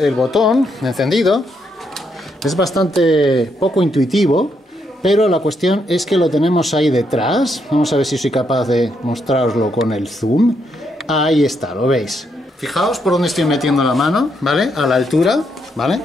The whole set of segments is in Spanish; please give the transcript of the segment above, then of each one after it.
el botón encendido es bastante poco intuitivo, pero la cuestión es que lo tenemos ahí detrás. Vamos a ver si soy capaz de mostraroslo con el zoom. Ahí está, lo veis. Fijaos por dónde estoy metiendo la mano, ¿vale? A la altura, ¿vale?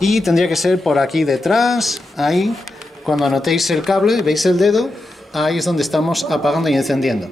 Y tendría que ser por aquí detrás, ahí. Cuando anotéis el cable, veis el dedo, ahí es donde estamos apagando y encendiendo.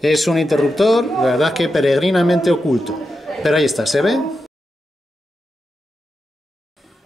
Es un interruptor, la verdad que peregrinamente oculto. Pero ahí está, ¿se ve?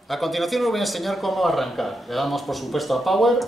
A continuación os voy a enseñar cómo arrancar. Le damos por supuesto a Power.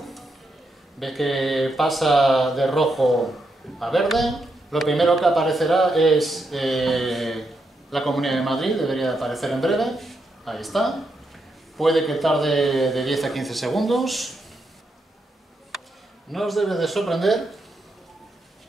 Ve que pasa de rojo a verde. Lo primero que aparecerá es eh, la Comunidad de Madrid, debería aparecer en breve. Ahí está. Puede que tarde de 10 a 15 segundos. No os debe de sorprender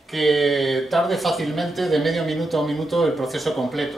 que tarde fácilmente de medio minuto a un minuto el proceso completo.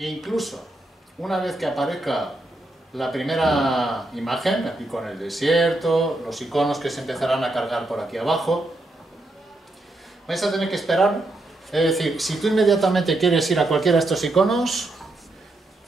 Incluso una vez que aparezca la primera imagen, aquí con el desierto, los iconos que se empezarán a cargar por aquí abajo, vais a tener que esperar, es decir, si tú inmediatamente quieres ir a cualquiera de estos iconos,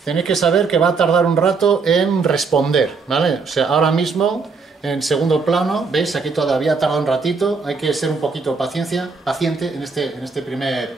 tenéis que saber que va a tardar un rato en responder, ¿vale? O sea, ahora mismo, en segundo plano, ¿veis? Aquí todavía tarda un ratito, hay que ser un poquito paciencia, paciente en, este, en, este primer,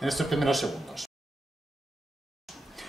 en estos primeros segundos.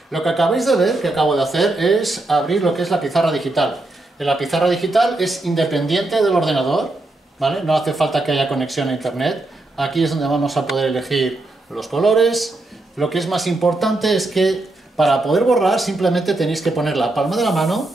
Lo que acabáis de ver, que acabo de hacer, es abrir lo que es la pizarra digital. La pizarra digital es independiente del ordenador, ¿vale? No hace falta que haya conexión a internet. Aquí es donde vamos a poder elegir los colores. Lo que es más importante es que para poder borrar simplemente tenéis que poner la palma de la mano.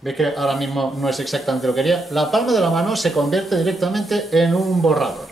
Ve que ahora mismo no es exactamente lo que quería. La palma de la mano se convierte directamente en un borrador.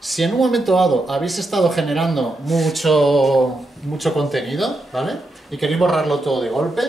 Si en un momento dado habéis estado generando mucho, mucho contenido, ¿vale? Y queréis borrarlo todo de golpe,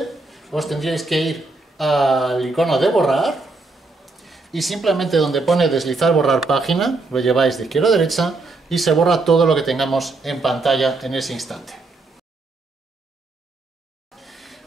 os tendríais que ir al icono de borrar y simplemente donde pone deslizar borrar página, lo lleváis de izquierda a derecha y se borra todo lo que tengamos en pantalla en ese instante.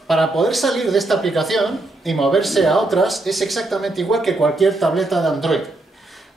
Para poder salir de esta aplicación y moverse a otras es exactamente igual que cualquier tableta de Android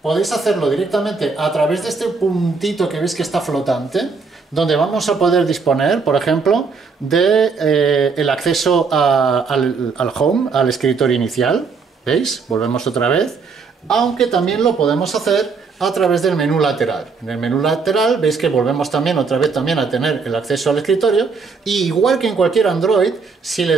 podéis hacerlo directamente a través de este puntito que veis que está flotante, donde vamos a poder disponer, por ejemplo, de eh, el acceso al, al home, al escritorio inicial, ¿veis? Volvemos otra vez, aunque también lo podemos hacer a través del menú lateral. En el menú lateral veis que volvemos también otra vez también a tener el acceso al escritorio y igual que en cualquier Android, si le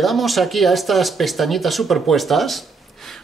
damos aquí a estas pestañitas superpuestas,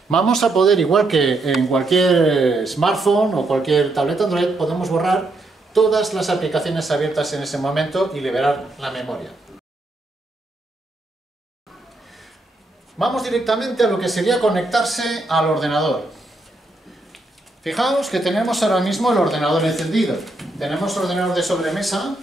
vamos a poder, igual que en cualquier smartphone o cualquier tableta Android, podemos borrar todas las aplicaciones abiertas en ese momento y liberar la memoria. Vamos directamente a lo que sería conectarse al ordenador. Fijaos que tenemos ahora mismo el ordenador encendido. Tenemos ordenador de sobremesa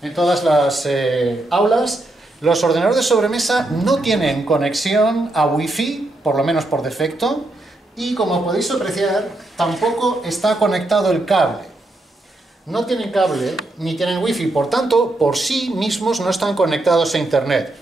en todas las eh, aulas los ordenadores de sobremesa no tienen conexión a Wi-Fi, por lo menos por defecto, y como podéis apreciar, tampoco está conectado el cable. No tienen cable ni tienen Wi-Fi, por tanto, por sí mismos no están conectados a Internet.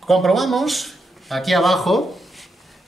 Comprobamos aquí abajo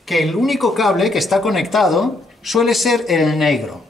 que el único cable que está conectado suele ser el negro.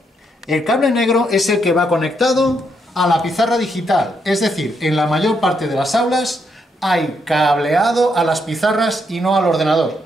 El cable negro es el que va conectado a la pizarra digital, es decir, en la mayor parte de las aulas hay cableado a las pizarras y no al ordenador.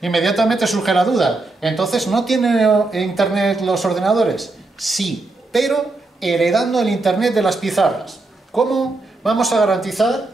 Inmediatamente surge la duda, entonces ¿no tiene internet los ordenadores? Sí, pero heredando el internet de las pizarras. ¿Cómo vamos a garantizar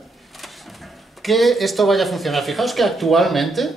que esto vaya a funcionar? Fijaos que actualmente,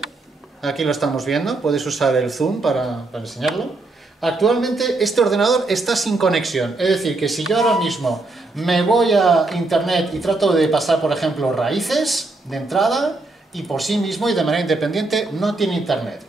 aquí lo estamos viendo, puedes usar el zoom para, para enseñarlo, Actualmente este ordenador está sin conexión, es decir, que si yo ahora mismo me voy a internet y trato de pasar, por ejemplo, raíces de entrada y por sí mismo y de manera independiente no tiene internet.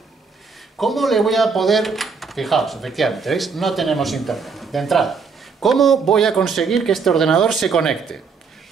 ¿Cómo le voy a poder, fijaos, efectivamente, ¿veis? No tenemos internet de entrada. ¿Cómo voy a conseguir que este ordenador se conecte?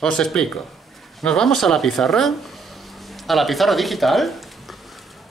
Os explico. Nos vamos a la pizarra, a la pizarra digital,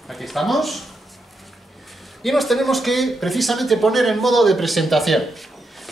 aquí estamos, y nos tenemos que precisamente poner en modo de presentación.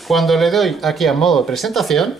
Cuando le doy aquí a modo de presentación,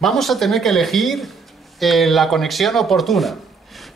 vamos a tener que elegir eh, la conexión oportuna.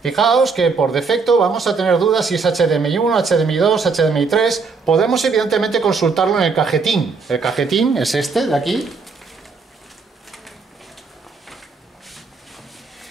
Fijaos que por defecto vamos a tener dudas si es HDMI 1, HDMI 2, HDMI 3. Podemos evidentemente consultarlo en el cajetín. El cajetín es este de aquí.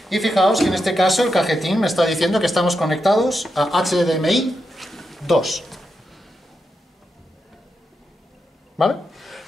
Y fijaos que en este caso el cajetín me está diciendo que estamos conectados a HDMI 2.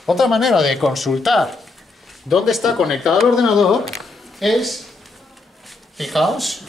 Otra manera de consultar dónde está conectado el ordenador es, fijaos,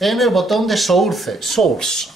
en el botón de Source. Source.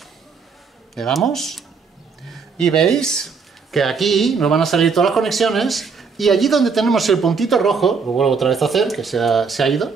Le damos y veis que aquí nos van a salir todas las conexiones y allí donde tenemos el puntito rojo, lo vuelvo otra vez a hacer, que se ha ido,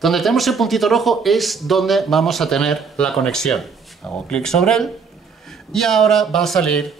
donde tenemos el puntito rojo es donde vamos a tener la conexión. Hago clic sobre él y ahora va a salir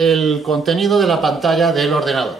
el contenido de la pantalla del ordenador.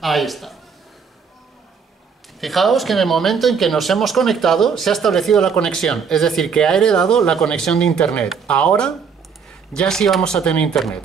Ahí está. Fijaos que en el momento en que nos hemos conectado se ha establecido la conexión, es decir, que ha heredado la conexión de internet. Ahora ya sí vamos a tener internet.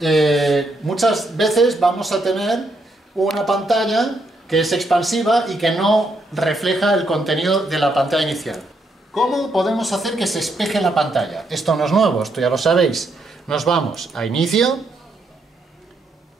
Eh, muchas veces vamos a tener una pantalla que es expansiva y que no refleja el contenido de la pantalla inicial. ¿Cómo podemos hacer que se espeje la pantalla? Esto no es nuevo, esto ya lo sabéis. Nos vamos a Inicio,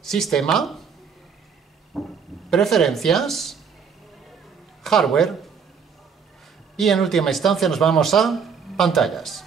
Sistema, Preferencias, Hardware y en última instancia nos vamos a Pantallas.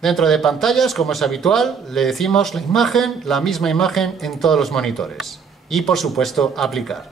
Dentro de pantallas, como es habitual, le decimos la imagen, la misma imagen en todos los monitores. Y por supuesto, aplicar.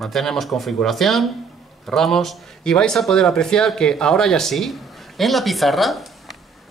Mantenemos configuración, cerramos y vais a poder apreciar que ahora ya sí, en la pizarra,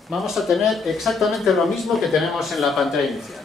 vamos a tener exactamente lo mismo que tenemos en la pantalla inicial.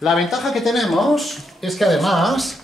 La ventaja que tenemos es que además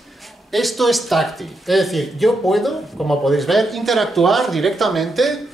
esto es táctil, es decir, yo puedo, como podéis ver, interactuar directamente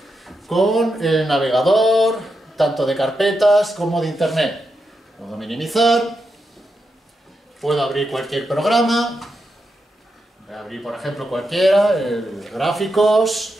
con el navegador, tanto de carpetas como de internet. Puedo minimizar, puedo abrir cualquier programa, abrir por ejemplo cualquiera, el gráficos,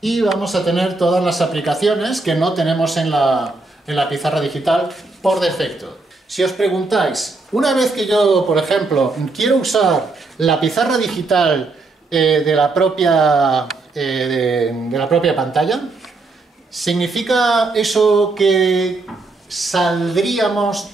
y vamos a tener todas las aplicaciones que no tenemos en la, en la pizarra digital por defecto. Si os preguntáis, una vez que yo, por ejemplo, quiero usar la pizarra digital eh, de, la propia, eh, de la propia pantalla, ¿Significa eso que saldríamos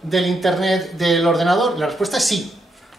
del internet del ordenador? La respuesta es sí.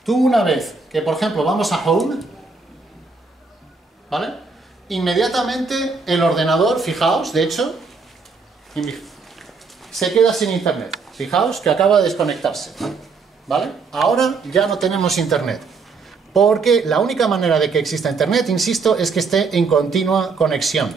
Tú una vez que, por ejemplo, vamos a Home, ¿vale? Inmediatamente el ordenador, fijaos, de hecho, se queda sin internet. Fijaos que acaba de desconectarse, ¿vale? Ahora ya no tenemos internet. Porque la única manera de que exista internet, insisto, es que esté en continua conexión.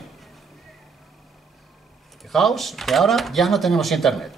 Fijaos que ahora ya no tenemos internet.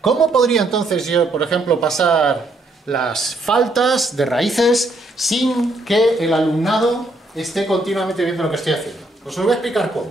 ¿Cómo podría entonces yo, por ejemplo, pasar las faltas de raíces sin que el alumnado esté continuamente viendo lo que estoy haciendo? Os voy a explicar cómo.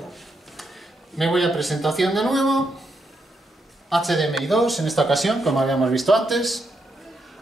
Me voy a presentación de nuevo, HDMI 2 en esta ocasión, como habíamos visto antes.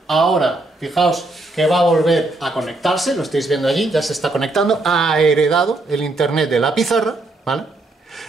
Ahora, fijaos que va a volver a conectarse, lo estáis viendo allí, ya se está conectando, ha heredado el internet de la pizarra, ¿vale?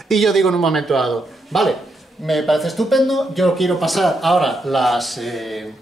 Y yo digo en un momento dado, vale, me parece estupendo, yo quiero pasar ahora las, eh,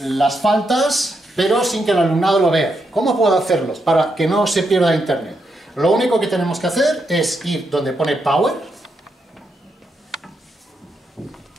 las faltas, pero sin que el alumnado lo vea. ¿Cómo puedo hacerlos para que no se pierda internet? Lo único que tenemos que hacer es ir donde pone Power,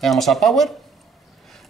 le damos a Power,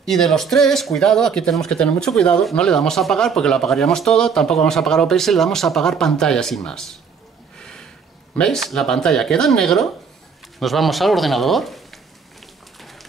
y de los tres, cuidado, aquí tenemos que tener mucho cuidado, no le damos a apagar porque lo apagaríamos todo, tampoco vamos a apagar OPS, le damos a apagar pantalla sin más. ¿Veis? La pantalla queda en negro nos vamos al ordenador,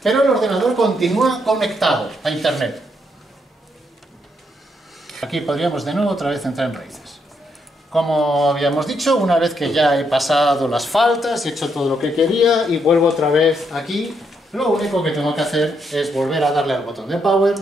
pero el ordenador continúa conectado a internet. Aquí podríamos de nuevo otra vez entrar en raíces. Como habíamos dicho, una vez que ya he pasado las faltas, he hecho todo lo que quería y vuelvo otra vez aquí, lo único que tengo que hacer es volver a darle al botón de Power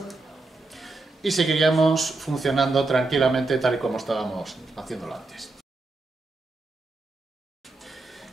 y seguiríamos funcionando tranquilamente tal y como estábamos haciéndolo antes.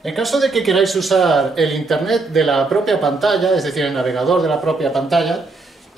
En caso de que queráis usar el internet de la propia pantalla, es decir, el navegador de la propia pantalla,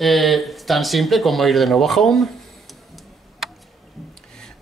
eh, tan simple como ir de nuevo a Home,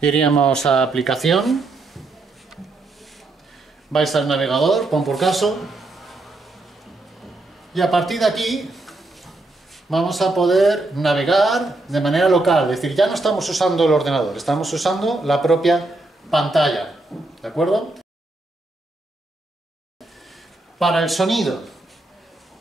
iríamos a Aplicación, vais al navegador, pon por caso, y a partir de aquí vamos a poder navegar de manera local, es decir, ya no estamos usando el ordenador, estamos usando la propia pantalla, ¿de acuerdo? Para el sonido.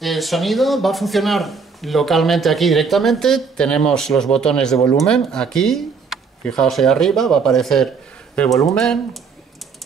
El sonido va a funcionar localmente aquí directamente, tenemos los botones de volumen aquí, fijaos ahí arriba, va a aparecer el volumen,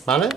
¿vale?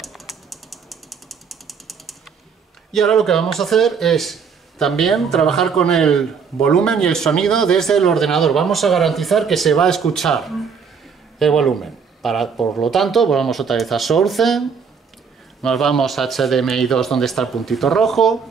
Y ahora lo que vamos a hacer es también trabajar con el volumen y el sonido desde el ordenador. Vamos a garantizar que se va a escuchar el volumen. Para, por lo tanto, volvamos otra vez a Source, nos vamos a HDMI 2 donde está el puntito rojo,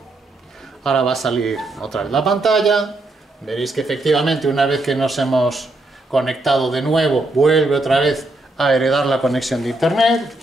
ahora va a salir otra vez la pantalla, veréis que efectivamente una vez que nos hemos conectado de nuevo, vuelve otra vez a heredar la conexión de internet.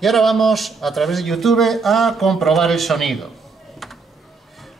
Y ahora vamos a través de YouTube a comprobar el sonido.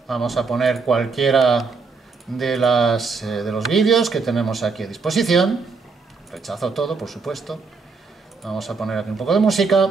Vamos a poner cualquiera eh, de los vídeos que tenemos aquí a disposición. Rechazo todo, por supuesto. Vamos a poner aquí un poco de música.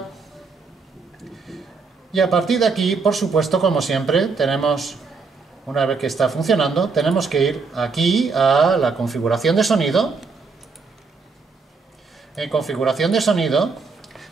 Y a partir de aquí, por supuesto, como siempre, tenemos, una vez que está funcionando, tenemos que ir aquí a la configuración de sonido. En configuración de sonido,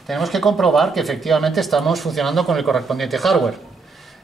tenemos que comprobar que efectivamente estamos funcionando con el correspondiente hardware.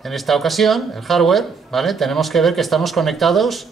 En esta ocasión, el hardware, ¿vale? Tenemos que ver que estamos conectados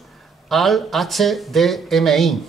al HDMI.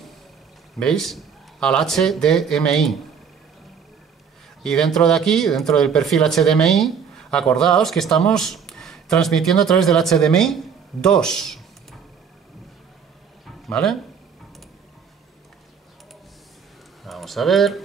¿Veis? Al HDMI. Y dentro de aquí, dentro del perfil HDMI, acordaos que estamos transmitiendo a través del HDMI 2. ¿Vale? Vamos a ver.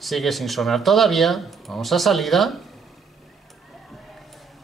Sigue sin sonar todavía. Vamos a salida.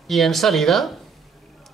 Y en salida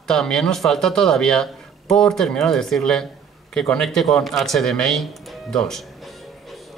también nos falta todavía por terminar de decirle que conecte con HDMI 2.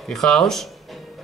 Fijaos,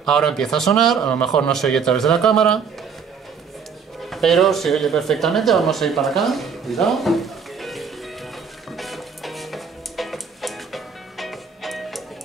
ahora empieza a sonar, a lo mejor no se oye a través de la cámara, pero se oye perfectamente. Vamos a ir para acá, cuidado.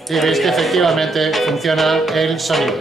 Y veis que efectivamente funciona el sonido.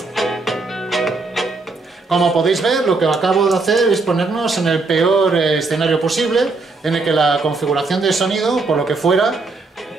Como podéis ver, lo que acabo de hacer es ponernos en el peor eh, escenario posible, en el que la configuración de sonido, por lo que fuera,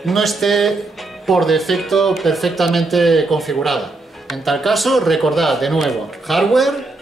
no esté por defecto perfectamente configurada. En tal caso, recordad de nuevo, hardware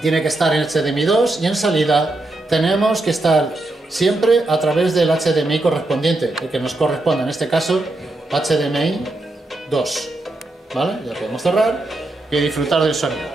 tiene que estar en HDMI 2 y en salida tenemos que estar siempre a través del HDMI correspondiente, el que nos corresponde, en este caso HDMI 2. ¿Vale? Ya podemos cerrar y disfrutar del sonido.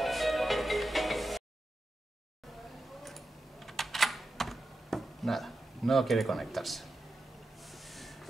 Nada, no quiere conectarse.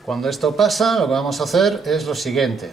Cuando esto pasa, lo que vamos a hacer es lo siguiente.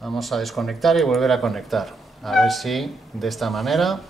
Vamos a desconectar y volver a conectar. A ver si de esta manera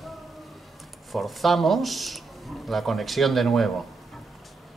forzamos la conexión de nuevo.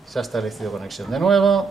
Se ha establecido conexión de nuevo.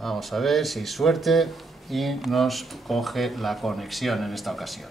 Vamos a ver si suerte y nos coge la conexión en esta ocasión.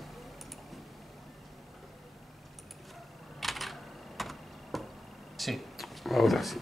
Sí. Ahora sí.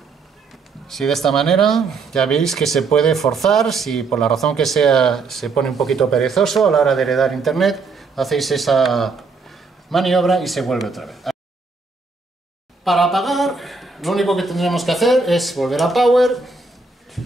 Si de esta manera ya veis que se puede forzar, si por la razón que sea se pone un poquito perezoso a la hora de heredar internet, hacéis esa maniobra y se vuelve otra vez. Para apagar, lo único que tendremos que hacer es volver a Power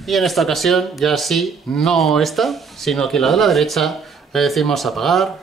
y en esta ocasión ya sí, no esta, sino que la de la derecha le decimos apagar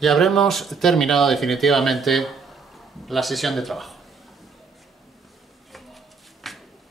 y habremos terminado definitivamente la sesión de trabajo.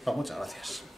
Pues muchas gracias.